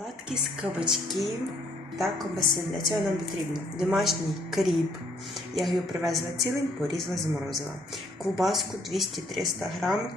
Оладки кабачків та ковбаси. Для цього нам потрібно домашній кріп. Я його привезла цілим, порізала, заморозила. Ковбаску 200-300 грам.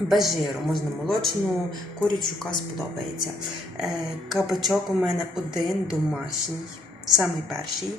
Без жиру, можна молочну, курячу, яка сподобається. Е, кабачок у мене один домашній, самий перший.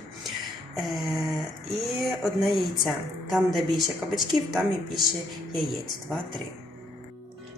Е, і одне яйце. Там, де більше кабачків, там і більше яєць. Два-три.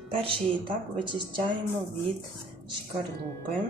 Перший етап вичищаємо від шкарлупи.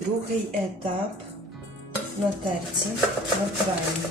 Другий етап на терці натираємо.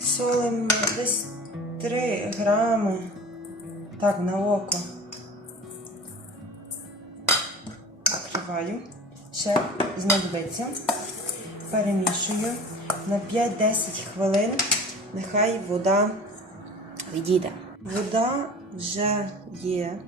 Солимо десь 3 грами. Так, на око. Закриваю. Ще знадобиться. Перемішую на 5-10 хвилин. Нехай вода відійде. Вода вже є.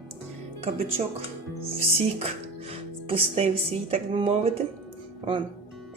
Кабачок всік впустив свій, так би мовити. Вон,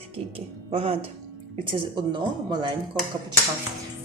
скільки багато. І це з одного маленького кабачка.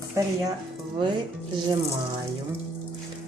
Тепер я вижимаю.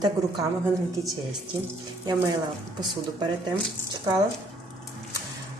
Так руками вони чисті. Я мила посуду перед тим, чекала.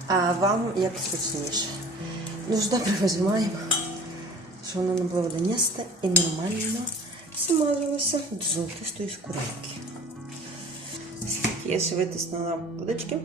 А вам як зручніше. Дуже добре вижимаємо, щоб воно не було водянисте і нормально смажилося до золотистої. Скільки я ще витиснула водички,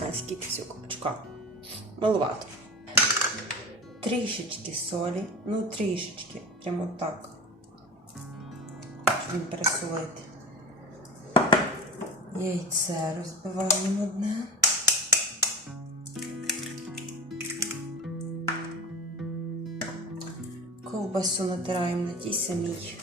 а скільки всього копчука. Маловато. Трішечки солі, ну трішечки, прямо так. Щоб не пересолити. Яйце розбиваємо одне. Ковбасу натираємо на тій самій,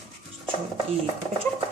що і кабачок.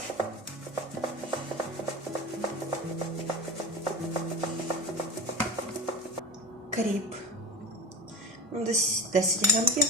Кріп. Ну, Десь 10 грам є.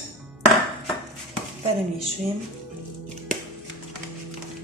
Перемішуємо.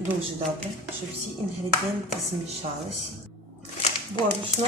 Дуже добре, щоб всі інгредієнти змішались. Борошно.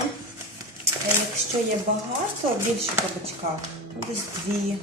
Е, Якщо є багато, більше кабачка, ну десь дві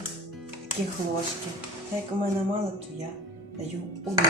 таких ложки. Та як у мене мало, то я даю одну.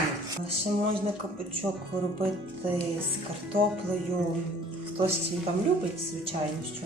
Ще можна кабачок робити з картоплею. Хтось чи там любить, звичайно, що.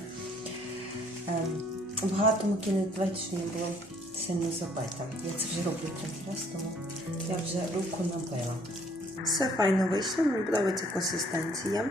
Ем, Багато муки не давайте, щоб не було сильно забито. Я це вже роблю третій раз, тому я вже руку набила. Все файно вийшло, мені подобається консистенція.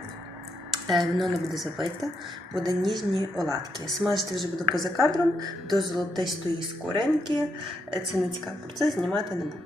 Е, Воно не буде забите, буде ніжні оладки. Смажити вже буду поза кадром до золотистої скоринки. Е, Це не цікавий процес, знімати не буду.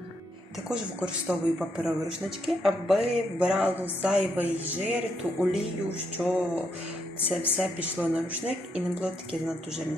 Також використовую паперові рушнички, аби вбирало зайвий жир, ту олію, що це все пішло на рушник і не було таке занадто жирне.